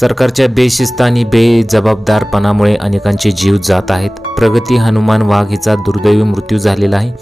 सरकारच्या बेशिस्त आणि बेजबाबदारपणामुळे अनेकांचे जीव जात आहेत. प्रगती हनुमान वाघ हिचा दुर्दैवी मृत्यू झालेला आहे.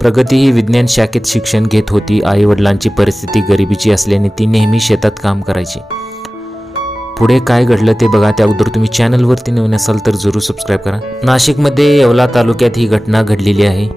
प्रगती ही विज्ञान शाखेत शिक्षण घेत होती. आईवडिलांची परिस्थिती गरिबीची असल्याने ती नेहमी शेतात काम करायची. पुढे काय घडलं ते बघा. त्या अगोदर तुम्ही चॅनलवरती नवीन असाल तर जरूर सबस्क्राईब करा. नाशिकमध्ये येवला तालुक्यात ही घटना घडलेली आहे.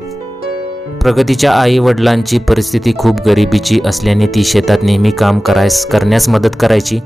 प्रगतीच्या आई वडिलांची परिस्थिती खूप गरिबीची असल्याने ती शेतात नेहमी काम करायस करण्यास मदत करायची.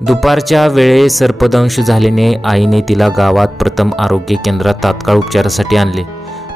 दुपारच्या वेळे सर्पदंश झाल्याने आईने तिला गावात प्रथम आरोग्य केंद्रात तात्काळ उपचारासाठी आणले.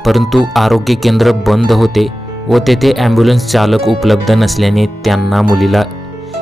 परंतु आरोग्य केंद्र बंद होते व तेथे ॲम्ब्युलन्स चालक उपलब्ध नसल्याने त्यांना मुलीला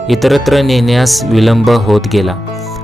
इतरत्र नेण्यास विलंब होत गेला.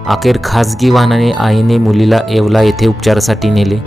अखेर खाजगी वाहनाने आईने मुलीला येवला येथे उपचारासाठी नेले.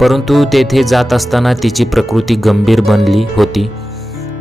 परंतु तेथे जात असताना तिची प्रकृती गंभीर बनली होती.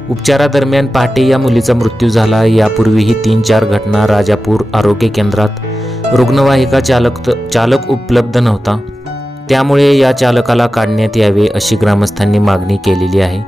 उपचारादरम्यान पहाटे या मुलीचा मृत्यू झाला. यापूर्वीही तीन चार घटना राजापूर आरोग्य केंद्रात. रुग्णवाहिका चालक चालक उपलब्ध नव्हता. त्यामुळे या चालकाला काढण्यात यावे अशी ग्रामस्थांनी मागणी केलेली आहे.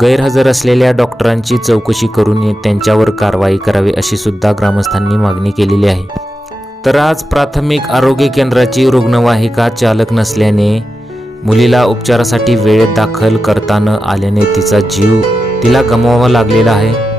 गैरहजर असलेल्या डॉक्टरांची चौकशी करून त्यांच्यावर कारवाई करावी अशी सुद्धा ग्रामस्थांनी मागणी केलेली आहे. तर आज प्राथमिक आरोग्य केंद्राची रुग्णवाहिका चालक नसल्याने मुलीला उपचारासाठी वेळेत दाखल करता न आल्याने तिचा जीव तिला गमवावं लागलेला आहे.